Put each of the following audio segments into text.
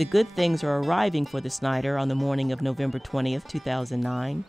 The good things are arriving for the Snyder on the morning of November 20th, 2009.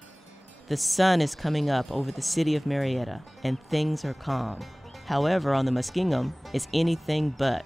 The sun is coming up over the city of Marietta, and things are calm. However, on the Muskingum, it's anything but.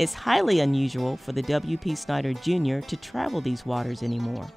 It's highly unusual for the W.P. Snyder Jr. to travel these waters anymore.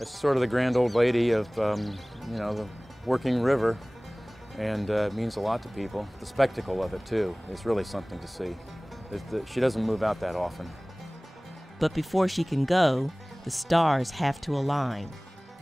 It's sort of the grand old lady of, um, you know, the working river, and uh, it means a lot to people. The spectacle of it, too, is really something to see. The, she doesn't move out that often. But before she can go, the stars have to align.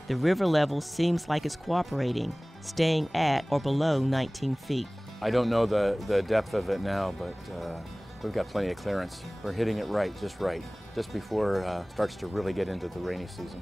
The river level seems like it's cooperating, staying at or below 19 feet. I don't know the, the depth of it now, but uh, we've got plenty of clearance. We're hitting it right, just right, just before it uh, starts to really get into the rainy season.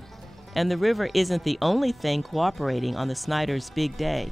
And the river isn't the only thing cooperating on the Snyder's big day.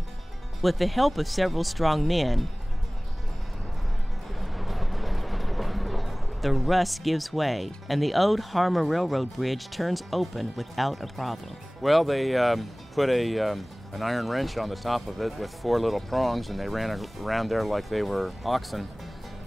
With the help of several strong men, the rust gives way and the old Harmar Railroad Bridge turns open without a problem. Well, they um, put a, um, an iron wrench on the top of it with four little prongs and they ran around there like they were oxen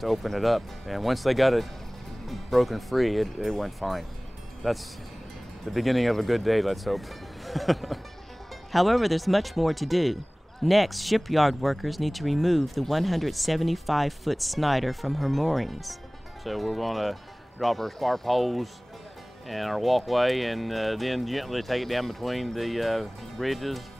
to open it up. And once they got it broken free, it, it went fine. That's the beginning of a good day, let's hope. However, there's much more to do. Next, shipyard workers need to remove the 175 foot Snyder from her moorings. So we're going to drop our spar poles and our walkway and uh, then gently take it down between the uh, bridges.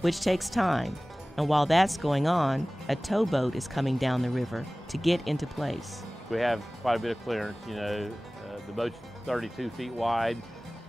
Which takes time. And while that's going on, a towboat is coming down the river to get into place. We have quite a bit of clearance. You know, uh, the boat's 32 feet wide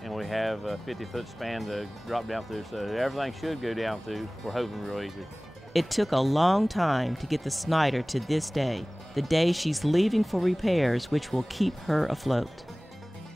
and we have a 50 foot span to drop down through. So everything should go down through. We're hoping real easy. It took a long time to get the Snyder to this day, the day she's leaving for repairs which will keep her afloat.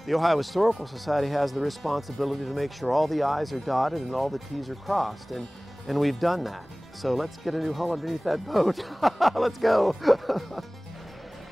The Ohio Historical Society has the responsibility to make sure all the I's are dotted and all the T's are crossed, and, and we've done that. So let's get a new hull underneath that boat. let's go.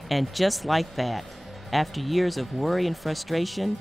and just like that, after years of worry and frustration,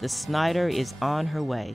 the Snyder is on her way.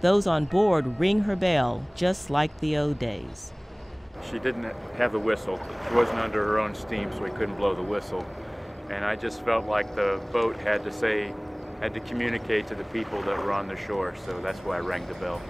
Those on board ring her bell just like the old days. She didn't have the whistle. She wasn't under her own steam, so we couldn't blow the whistle. And I just felt like the boat had to say, had to communicate to the people that were on the shore, so that's why I rang the bell.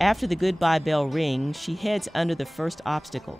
After the goodbye bell rings, she heads under the first obstacle.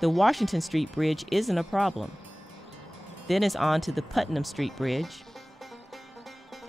The Washington Street Bridge isn't a problem. Then it's on to the Putnam Street Bridge.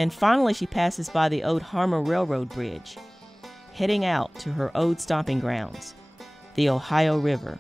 And finally, she passes by the old Harmar Railroad Bridge, heading out to her old stomping grounds the Ohio River.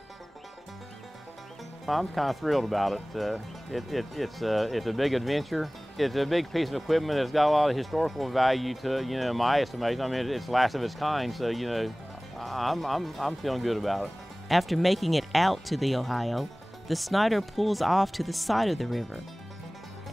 I'm kind of thrilled about it. Uh, it, it it's, a, it's a big adventure. It's a big piece of equipment that's got a lot of historical value to it, you know, in my estimation. I mean, it's last of its kind, so, you know, I'm, I'm, I'm feeling good about it. After making it out to the Ohio, the Snyder pulls off to the side of the river.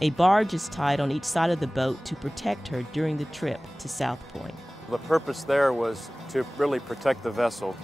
A barge is tied on each side of the boat to protect her during the trip to South Point. The purpose there was to really protect the vessel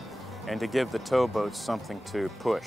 and to give the towboats something to push.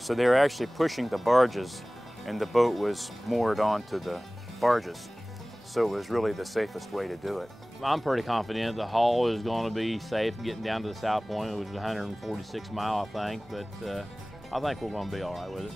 So they were actually pushing the barges and the boat was moored onto the barges. So it was really the safest way to do it. I'm pretty confident the hull is going to be safe getting down to the South Point, which is 146 mile, I think, but uh, I think we're going to be all right with it.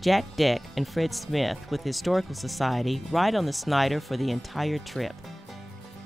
Jack Deck and Fred Smith with Historical Society ride on the Snyder for the entire trip.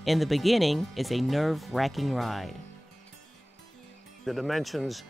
In the beginning is a nerve-wracking ride. The dimensions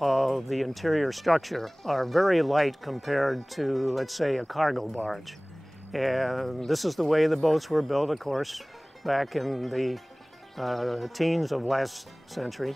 of the interior structure are very light compared to, let's say, a cargo barge. And this is the way the boats were built, of course, back in the uh, teens of last century.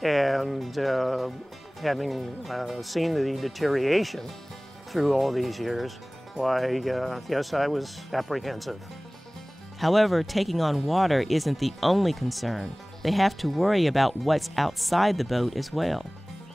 And uh, having uh, seen the deterioration through all these years, why, uh, yes, I was apprehensive. However, taking on water isn't the only concern they have to worry about what's outside the boat as well.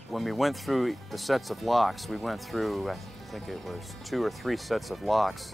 When we went through the sets of locks, we went through, I think it was two or three sets of locks.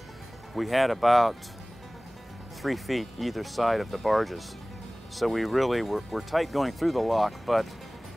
We had about three feet either side of the barges. So we really were, were tight going through the lock, but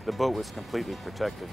the boat was completely protected.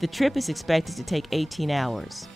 The trip is expected to take 18 hours.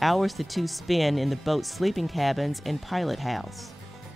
Hours the two spend in the boat's sleeping cabins and pilot house.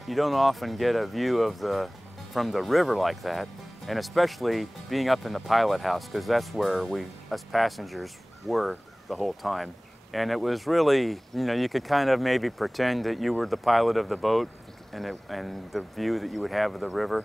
You don't often get a view of the from the river like that, and especially being up in the pilot house, because that's where we, us passengers, were the whole time. And it was really, you know, you could kind of maybe pretend that you were the pilot of the boat and, it, and the view that you would have of the river.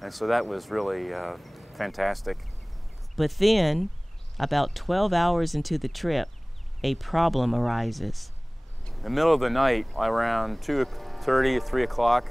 And so that was really uh, fantastic. But then, about 12 hours into the trip, a problem arises. In the middle of the night, around 2.30, 3 o'clock,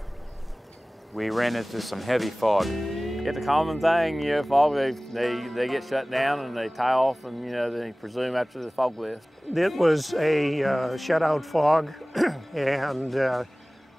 we ran into some heavy fog. It's a common thing, you know, fog, they, they, they get shut down and they tie off and, you know, they presume after the fog lifts. It was a uh, shutout fog and uh,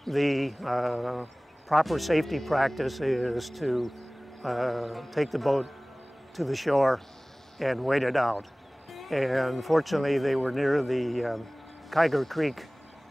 the uh, proper safety practice is to uh, take the boat to the shore and wait it out. And fortunately, they were near the um, Kyger Creek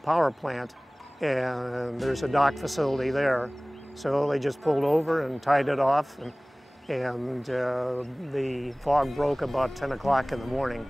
power plant, and there's a dock facility there. So they just pulled over and tied it off, and, and uh, the fog broke about 10 o'clock in the morning,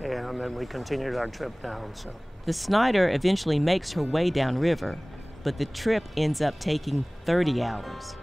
and then we continued our trip down. So The Snyder eventually makes her way downriver, but the trip ends up taking 30 hours.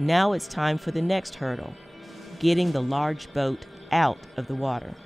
Now it's time for the next hurdle getting the large boat out of the water.